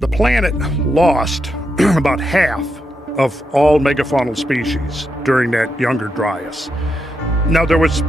The planet lost about half of all megafaunal species during that younger Dryas. Now, there was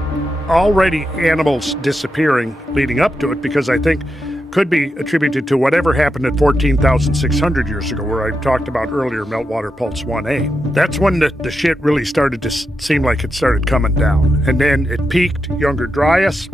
already animals disappearing leading up to it because I think could be attributed to whatever happened at 14,600 years ago, where I talked about earlier meltwater pulse 1A. That's when the, the shit really started to seem like it started coming down. And then it peaked, younger Dryas,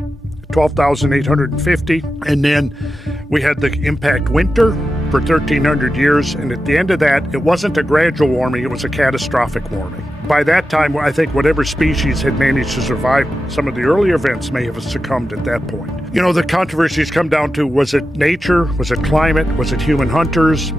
12,850. And then we had the impact winter for 1,300 years. And at the end of that, it wasn't a gradual warming, it was a catastrophic warming. By that time, I think whatever species had managed to survive some of the earlier events may have succumbed at that point. You know, the controversies come down to was it nature? Was it climate? Was it human hunters?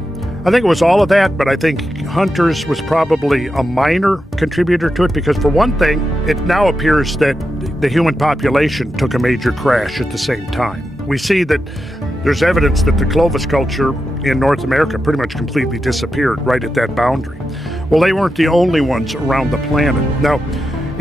I think it was all of that, but I think hunters was probably a minor contributor to it because, for one thing, it now appears that the human population took a major crash at the same time. We see that there's evidence that the Clovis culture in North America pretty much completely disappeared right at that boundary. Well, they weren't the only ones around the planet. Now,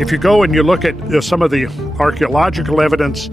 if you go and you look at you know, some of the archaeological evidence,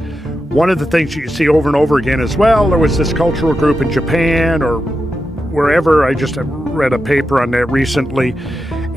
one of the things that you see over and over again is well, there was this cultural group in Japan or wherever. I just uh, read a paper on that recently.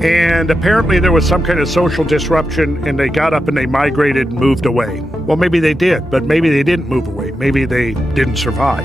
And apparently there was some kind of social disruption and they got up and they migrated and moved away. Well, maybe they did, but maybe they didn't move away. Maybe they didn't survive.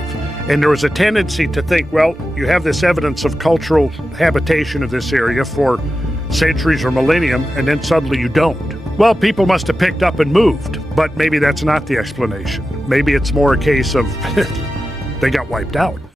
And there was a tendency to think, well, you have this evidence of cultural habitation of this area for centuries or millennium, and then suddenly you don't. Well, people must have picked up and moved, but maybe that's not the explanation. Maybe it's more a case of they got wiped out.